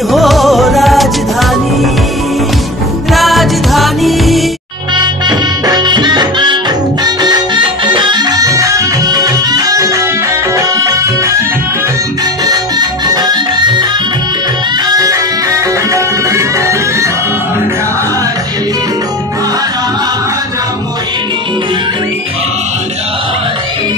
हो।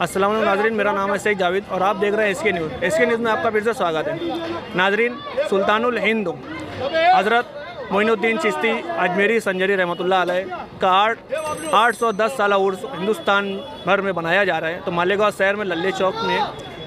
वालेकुम नाजरीन, मेरा नाम है शेख जावेद और आप देख रहे हैं एस के न्यूज़। एस के न्यूज़ में आपका फिर से स्वागत है। नाजरीन, सुल्तानुल हिंद, हज़रत मोइनुद्दीन चिश्ती अजमेरी संजरी रहमतुल्लाह का आठ आठ सौ दस साल उर्स हिंदुस्तान भर में बनाया जा रहा है। तो मालेगांव शहर में लल्ले चौक में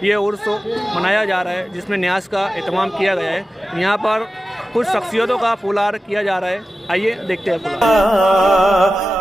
ये उर्स मनाया जा रहा है, जिसमें न्यास का अहतमाम किया गया है। यहाँ पर कुछ शख्सियतों का फूलार किया जा रहा है। आइए, देखते हैं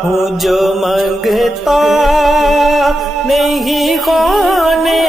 हूँ जो मंगता, नहीं खोने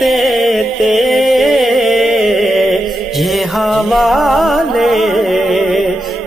देते। ये हवाले,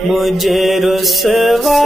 मुझे रुसवा,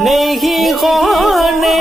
नहीं खोने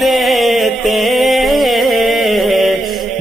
देते।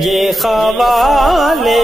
ये खवाले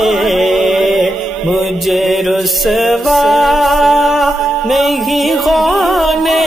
मुझे रुसवा नहीं होने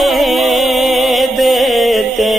देते।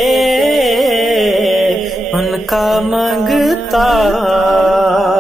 उनका मंगता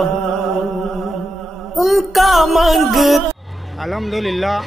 हूँ। उनका मंगता अल्हम्दुलिल्लाह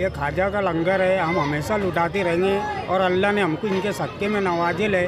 ये खाजा का लंगर है। हम हमेशा लुटाते रहेंगे और अल्लाह ने हमको इनके सत्ते में नवाजिल है।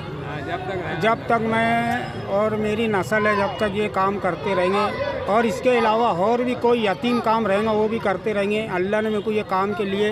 जब तक मैं और मेरी नस्ल है जब तक ये काम करते रहेंगे। और इसके अलावा और भी कोई यतीम काम रहेगा वो भी करते रहेंगे। अल्लाह ने मेरे को ये काम के लिए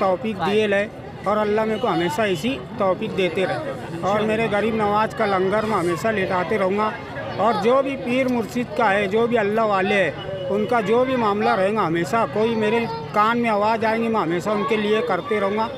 तौफीक दिए है और अल्लाह मेरे को हमेशा इसी तौफीक देते रहे। और मेरे गरीब नवाज़ का लंगर मैं हमेशा लेटाते रहूँगा। और जो भी पीर मुर्शिद का है जो भी अल्लाह वाले है उनका जो भी मामला रहेगा हमेशा कोई मेरे कान में आवाज़ आएँगी मैं हमेशा उनके लिए करते रहूँगा।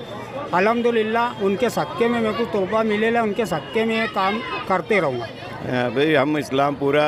अल्हम्दुलिल्लाह उनके सक्के में मेरे को तोहफा मिलेगा उनके सक्के में काम करते रहूँगा। भाई, हम इस्लाम पूरा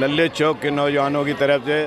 लल्ले चौक के नौजवानों की तरफ़ से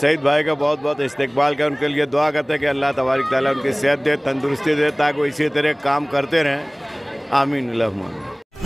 सईद भाई का बहुत बहुत इस्तकबाल कर। उनके लिए दुआ करते हैं कि अल्लाह तबारक ताली उनकी सेहत दे, तंदुरुस्ती दे, ताकि वो इसी तरह काम करते रहें। आमीन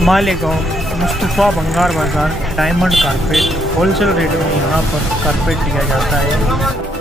मालेगांव मुस्तफ़ा बंगार बाज़ार, डायमंड कारपेट, होलसेल रेट में यहाँ पर कारपेट दिया जाता है।